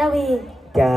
นาวีจ๋า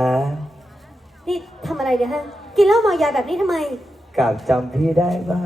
นี่ทำอะไรเนี่ยฮะ กินเหล้าเมายาแบบนี้ทำไม กลับจำพี่ได้เปล่า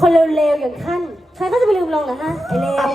คนเร็วๆอย่างท่านใครเขาจะไปลืมลงเหรอฮะไอเลว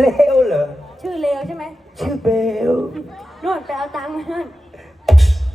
เลวเหรอ ชื่อเลวใช่ไหมชื่อเบลนู่นไปเอาตังค์มานู่น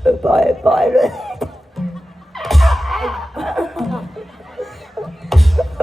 เออปล่อยปล่อยเลย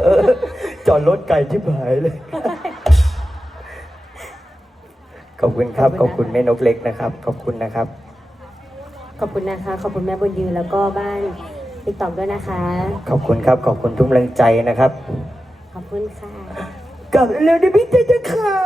เออจอดรถไก่ที่หายเลย ขอบคุณครับ ขอบคุณแม่นกเล็กนะครับ ขอบคุณนะครับ ขอบคุณนะคะ ขอบคุณแม่บุญยืนแล้วก็บ้านติ๊กต็อกด้วยนะคะ ขอบคุณครับ ขอบคุณทุกแรงใจนะครับ ขอบคุณค่ะกลับเร็วเดี๋ยวพี่ใจจะขา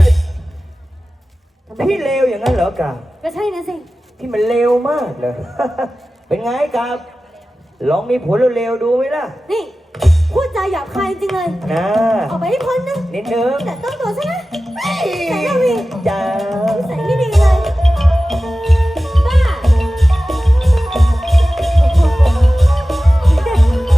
ดพี่เลวอย่างนั้นเหรอกาก็ใช่นะสิ พี่มันเลวมากเลย เป็นไงกับลองมีผัวเร็วๆดูไหมล่ะนี่ พูดจาหยาบคายจริงเลย นะออกไปให้พ้นนะนิดนึงแต่ต้องตัวซะนะใส่หน้าวี จ้า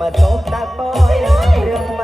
มาตกตาบอยเรื่องมา